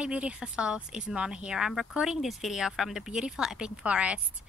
Hi beautiful souls, it's Mona here. I'm recording this video from the beautiful Epping Forest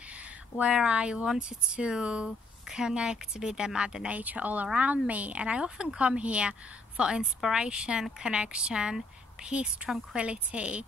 where I wanted to connect with the mother nature all around me and I often come here for inspiration, connection, peace, tranquility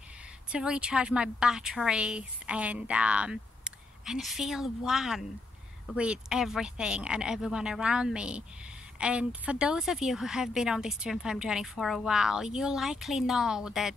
to recharge my batteries and um, and feel one with everything and everyone around me. And for those of you who have been on this twin flame journey for a while, you likely know that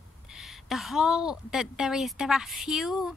the whole that there is there are few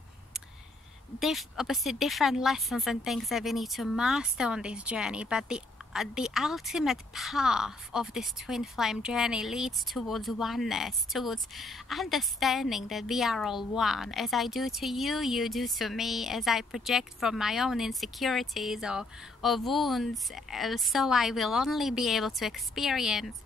diff, obviously different lessons and things that we need to master on this journey but the uh, the ultimate path of this twin flame journey leads towards oneness, towards understanding that we are all one. As I do to you, you do to me. As I project from my own insecurities or, or wounds, uh, so I will only be able to experience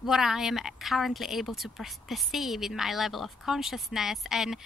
what I am currently able to perceive in my level of consciousness. And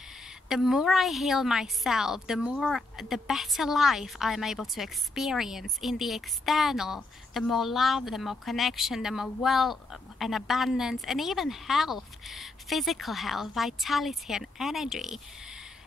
the more I heal myself, the more, the better life I'm able to experience in the external, the more love, the more connection, the more wealth and abundance, and even health, physical health, vitality, and energy.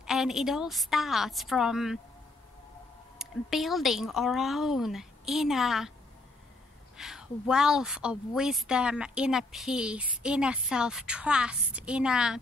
And it all starts from building our own inner wealth of wisdom, inner peace, inner self trust, inner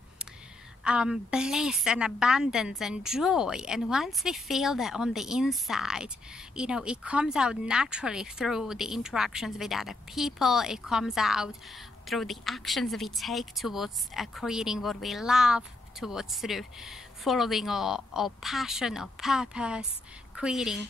um, bliss and abundance and joy. And once we feel that on the inside, you know, it comes out naturally through the interactions with other people, it comes out through the actions we take towards uh, creating what we love, towards sort of following our, our passion or purpose, creating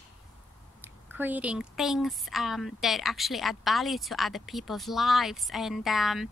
creating things um, that actually add value to other people's lives and um,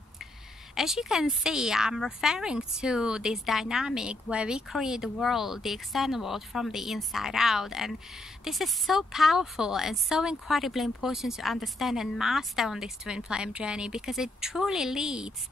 as you can see, I'm referring to this dynamic where we create the world, the external world from the inside out. And this is so powerful and so incredibly important to understand and master on this twin flame journey because it truly leads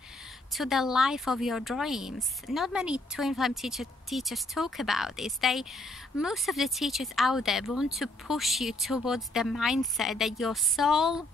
to the life of your dreams. Not many twin flame teacher, teachers talk about this. They, most of the teachers out there want to push you towards the mindset that your soul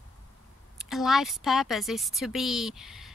life's purpose is to be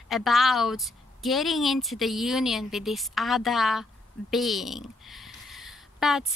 about getting into the union with this other being. But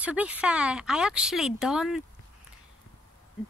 to be fair, I actually don't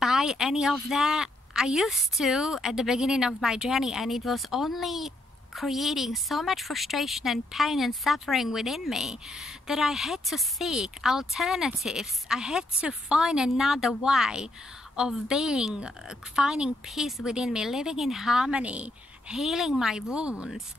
buy any of that. I used to at the beginning of my journey, and it was only creating so much frustration and pain and suffering within me that I had to seek alternatives. I had to find another way of being, finding peace within me, living in harmony, healing my wounds.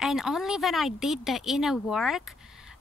And only when I did the inner work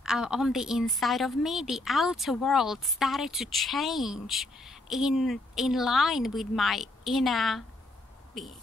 uh, on the inside of me, the outer world started to change in in line with my inner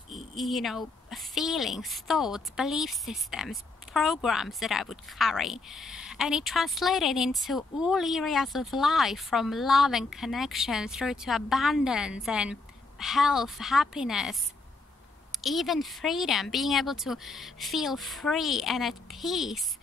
you know, feelings, thoughts, belief systems, programs that I would carry. And it translated into all areas of life from love and connection through to abundance and health, happiness, even freedom, being able to feel free and at peace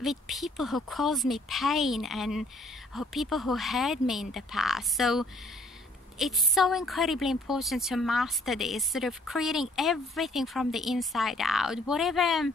with people who caused me pain and people who hurt me in the past. So it's so incredibly important to master this, sort of creating everything from the inside out. Whatever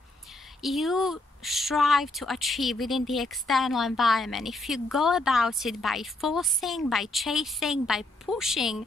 you strive to achieve within the external environment, if you go about it by forcing, by chasing, by pushing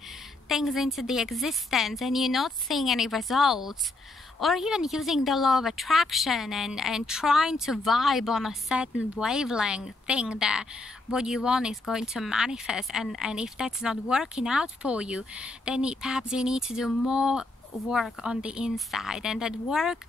things into the existence and you're not seeing any results, or even using the law of attraction and, and trying to vibe on a certain wavelength thing that what you want is going to manifest. And, and if that's not working out for you then it, perhaps you need to do more work on the inside. And that work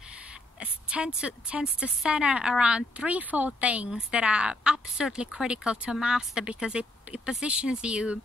tends to, tends to center around three four things that are absolutely critical to master because it, it positions you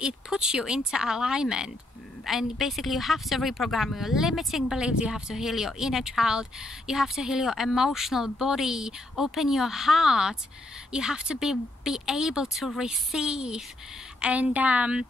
it puts you into alignment. And basically you have to reprogram your limiting beliefs. You have to heal your inner child. You have to heal your emotional body. Open your heart. You have to be be able to receive. And um,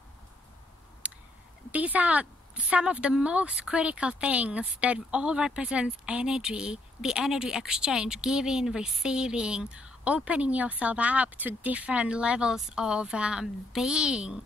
these are some of the most critical things that all represents energy the energy exchange giving receiving opening yourself up to different levels of um, being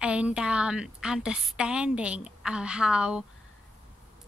and um, understanding uh, how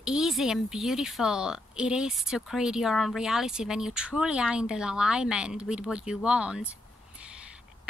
easy and beautiful it is to create your own reality when you truly are in the alignment with what you want.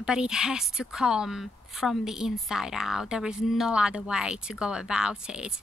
But it has to come from the inside out. There is no other way to go about it.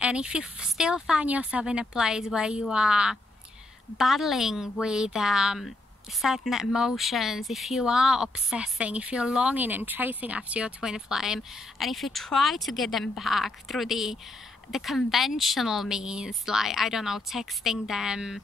And if you still find yourself in a place where you are battling with um, certain emotions, if you are obsessing, if you're longing and chasing after your twin flame, and if you try to get them back through the the conventional means, like I don't know, texting them,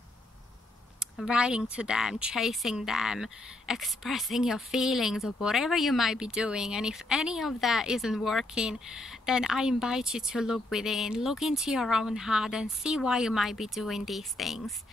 writing to them, chasing them, expressing your feelings, or whatever you might be doing. And if any of that isn't working, then I invite you to look within, look into your own heart, and see why you might be doing these things.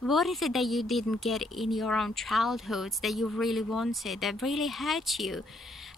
What is it that you didn't get in your own childhoods that you really wanted, that really hurt you?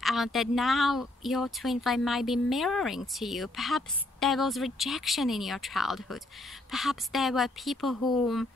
Uh, that now your twin flame might be mirroring to you. Perhaps there was rejection in your childhood. Perhaps there were people who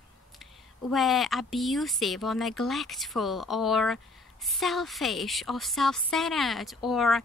were abusive or neglectful or selfish or self-centered or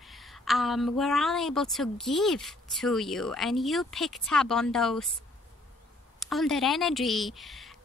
um, were unable to give to you and you picked up on those on that energy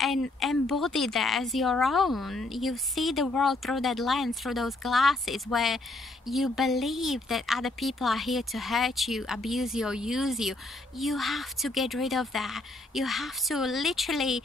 and embody that as your own. You see the world through that lens, through those glasses, where you believe that other people are here to hurt you, abuse you, or use you. You have to get rid of that. You have to literally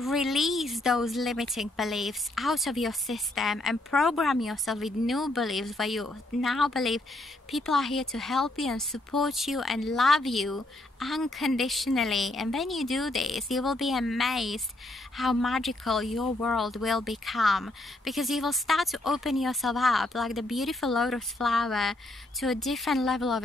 release those limiting beliefs out of your system and program yourself with new beliefs where you now believe people are here to help you and support you and love you unconditionally. And when you do this, you will be amazed how magical your world will become because you will start to open yourself up like the beautiful lotus flower to a different level of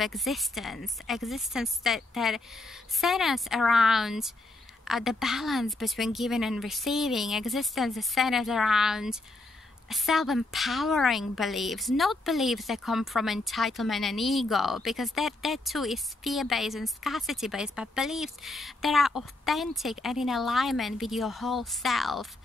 existence, existence that, that centers around uh, the balance between giving and receiving. Existence is centered around self-empowering beliefs not beliefs that come from entitlement and ego because that that too is fear-based and scarcity-based but beliefs that are authentic and in alignment with your whole self.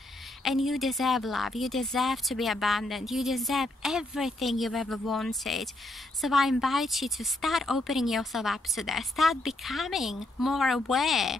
And you deserve love. You deserve to be abundant. You deserve everything you've ever wanted. So i invite you to start opening yourself up to that. Start becoming more aware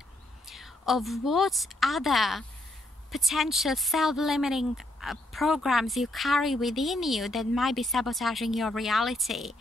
of what other potential self-limiting uh, programs you carry within you that might be sabotaging your reality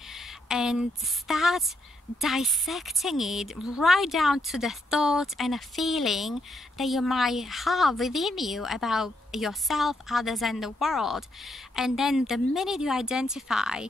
and start dissecting it right down to the thought and a feeling that you might have within you about yourself, others, and the world. And then the minute you identify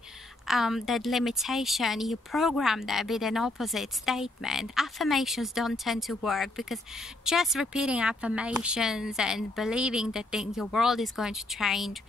um, that limitation, you program that with an opposite statement. Affirmations don't tend to work because just repeating affirmations and believing that your world is going to change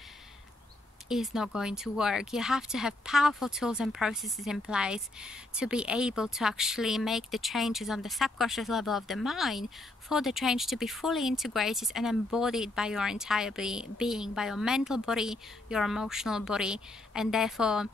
is not going to work. You have to have powerful tools and processes in place to be able to actually make the changes on the subconscious level of the mind for the change to be fully integrated and embodied by your entire be- being, by your mental body, your emotional body, and therefore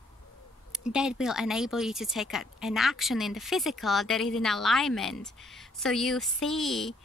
that will enable you to take a, an action in the physical that is in alignment. So you see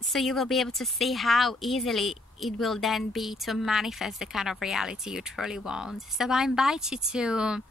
so you will be able to see how easily it will then be to manifest the kind of reality you truly want. So i invite you to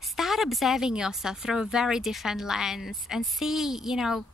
start observing yourself through a very different lens and see you know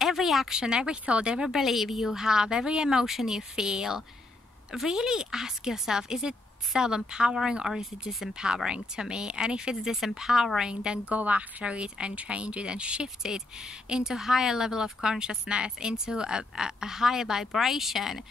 every action every thought every belief you have every emotion you feel. Really ask yourself is it self-empowering or is it disempowering? To me and if it's disempowering then go after it and change it and shift it into higher level of consciousness into a, a, a higher vibration.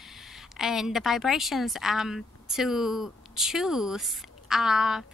And the vibrations um, to choose are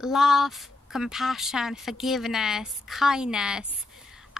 love compassion forgiveness kindness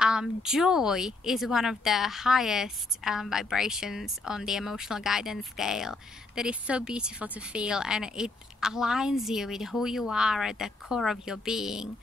um, joy is one of the highest um, vibrations on the emotional guidance scale that is so beautiful to feel and it aligns you with who you are at the core of your being,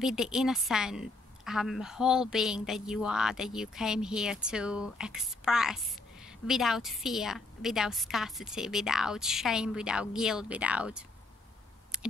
with the innocent um, whole being that you are, that you came here to express without fear, without scarcity, without shame, without guilt, without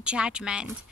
judgment.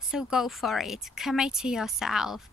So go for it. Commit to yourself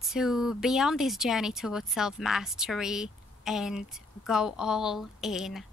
to be on this journey towards self mastery and go all in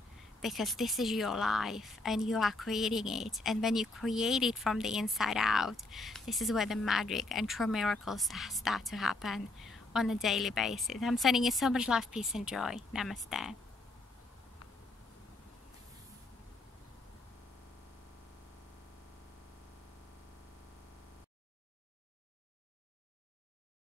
because this is your life and you are creating it. And when you create it from the inside out, this is where the magic and true miracles start to happen on a daily basis. I'm sending you so much love, peace, and joy. Namaste.